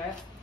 it.